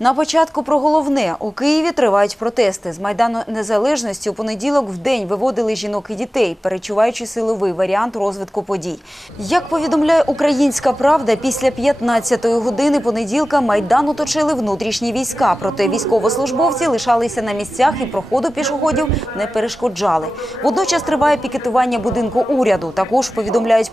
На початку про головне. У Києві тривають протести. З Майдану Незалежності у понеділок в день виводили жінок і дітей, перечуваючи силовий варіант розвитку подій. Як повідомляє «Українська правда», після 15-ї години понеділка Майдан оточили внутрішні війська. Проте військовослужбовці лишалися на місцях і проходу пішоходів не перешкоджали. Водночас триває пікетування будинку уряду. Також повідомляють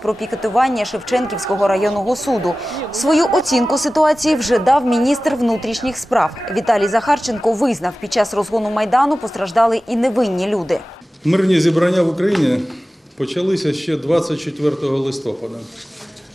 про пікетування Шевченківського районного суду. Свою оцінку ситуації вже дав міністр внутрішніх справ. Віталій Захарченко визнав, під час розгону Майдану постраждали і невинні люди. Мирні зібрання в Україні почалися ще 24 листопада.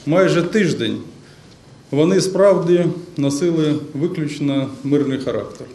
Майже тиждень вони справді носили виключно мирний характер.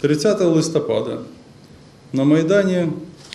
30 листопада на Майдані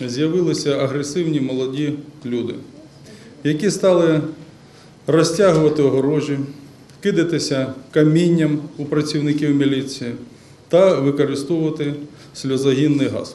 з'явилися агресивні молоді люди, які стали розтягувати огорожі, кидатися камінням у працівників міліції та використовувати сльозогінний газ.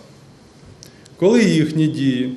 Коли їхні дії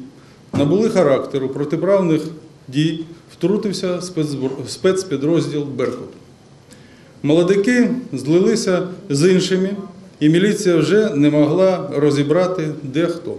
набули характеру протиправних дій, втрутився спецпідрозділ Беркут. Молодики злилися з іншими, і міліція вже не могла розібрати, де хто.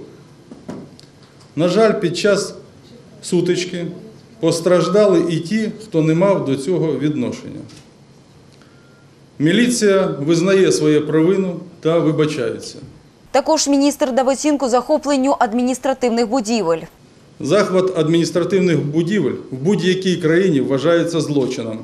На жаль, під час сутички постраждали і ті, хто не мав до цього відношення. Міліція визнає своє провину та вибачається. Також міністр дав оцінку захопленню адміністративних будівель. Захват адміністративних будівель в будь-якій країні вважається злочином.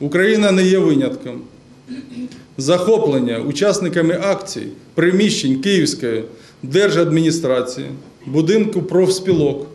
Україна не є винятком. Захоплення учасниками акцій приміщень Київської держадміністрації, будинку профспілок,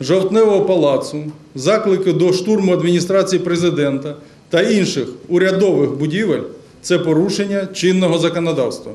жовтневого палацу, заклики до штурму адміністрації президента та інших урядових будівель це порушення чинного законодавства,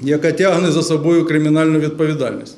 яке тягне за собою кримінальну відповідальність.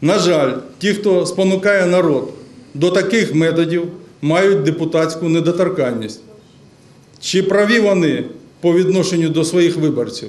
На жаль, ті, хто спонукає народ до таких методів, мають депутатську недоторканність. Чи праві вони по відношенню до своїх виборців?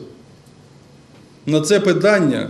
На це питання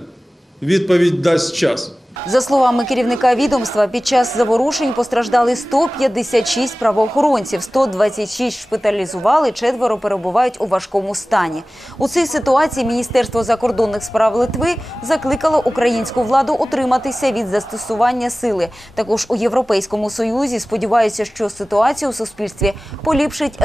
відповідь дасть час. За словами керівника відомства, під час заворушень постраждали 156 правоохоронців, 126 шпиталізували, четверо перебувають у важкому стані. У цій ситуації Міністерство закордонних справ Литви закликало українську владу утриматися від застосування сили. Також у Європейському Союзі сподіваються, що ситуацію у суспільстві поліпшить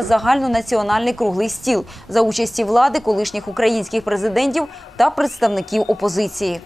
загальнонаціональний круглий стіл за участі влади, колишніх українських президентів та представників опозиції.